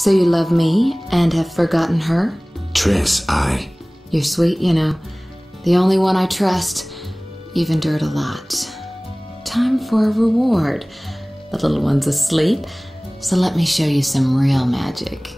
So you love me and have forgotten her? Triss, I. You're sweet, you know. The only one I trust. You've endured a lot. Time for a reward. The little one's asleep, so let me show you some real magic.